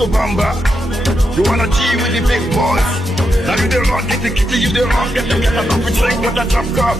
to bamba. You wanna G with the big boys. Now you the wrong, get the kitty, you the wrong, get the get a coffee drink with a drop cup.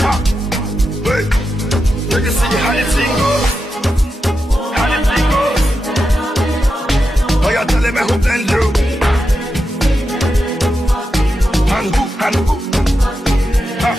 Ha. Wait. Let me see how the thing goes. How the thing goes. Oh, you're telling me who blend you. And who, and who. Ha.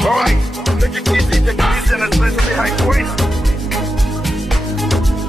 Alright. Take it easy, take it easy, and some behind points.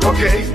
Okay.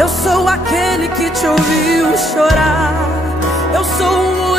Eu sou aquele que te ouviu chorar. Eu sou um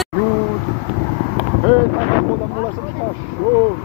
Eita, acabou da molesta dos cachorros.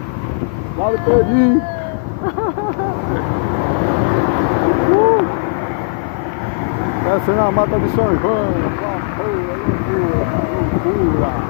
Lá no Peri. uh! Descendo a mata de São João. Loucura, loucura.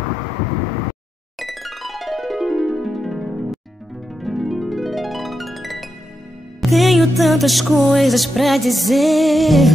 Tenho tantas coisas pra dizer,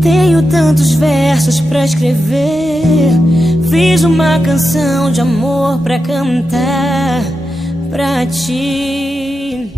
tenho tantos versos pra escrever. Fiz uma canção de amor pra cantar pra ti.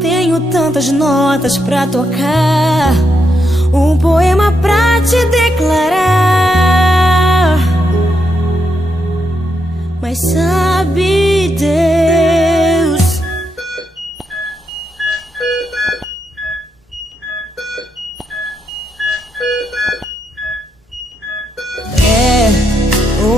Tenho tantas notas pra tocar, um poema pra te declarar. Mas sabe Deus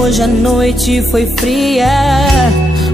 hoje a noite foi fria.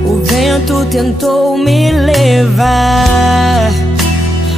O vento tentou me levar.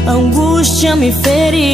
A angústia me feriu.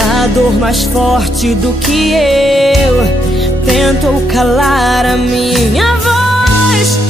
A dor mais forte do que eu tentou calar a minha voz.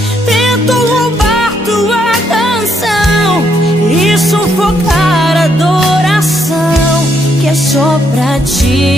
Pra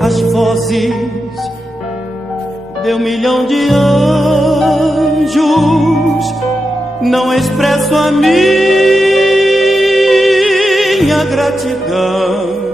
as vozes de um milhão de anjos não expresso a minha gratidão.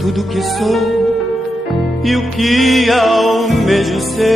Tudo que sou e o que almejo ser,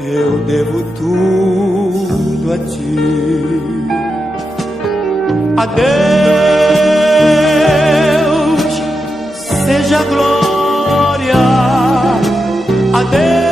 eu devo tudo a ti. Adeus, seja glória. Adeus,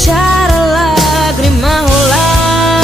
deixar a lágrima rolar.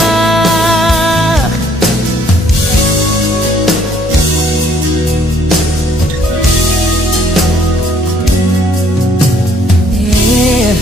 É,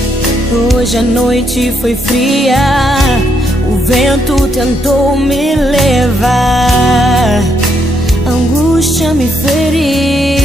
hoje a noite foi fria, o vento tentou me levar, a angústia me feriu.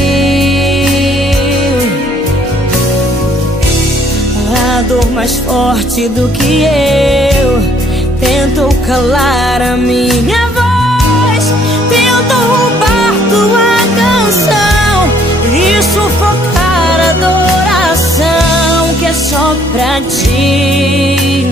Dor mais forte do que eu tentou calar a minha voz, tentou roubar tua canção e sufocar a adoração que é só pra ti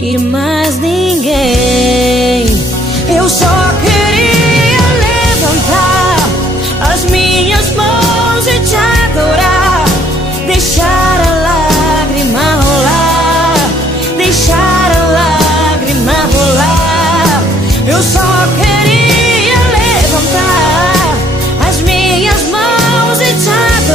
e mais ninguém.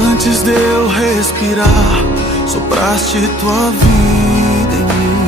Antes de eu respirar, sopraste tua vida em mim.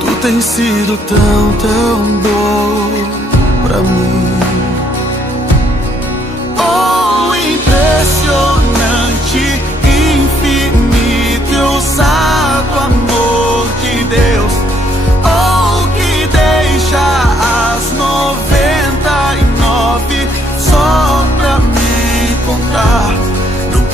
Tu tem sido tão, tão bom pra mim.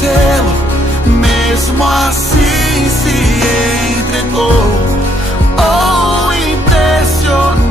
Merecê-lo. Mesmo assim se entregou. Oh, impressionante,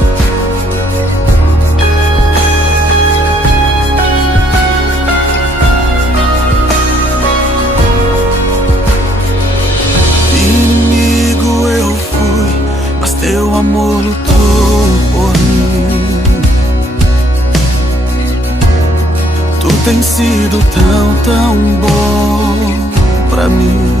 tem sido tão, tão bom pra mim.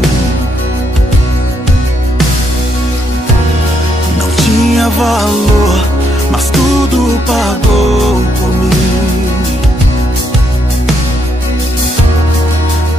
Não tinha valor, mas tudo pagou por mim.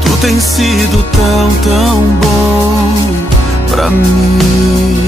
Tu tem sido tão, tão bom pra mim.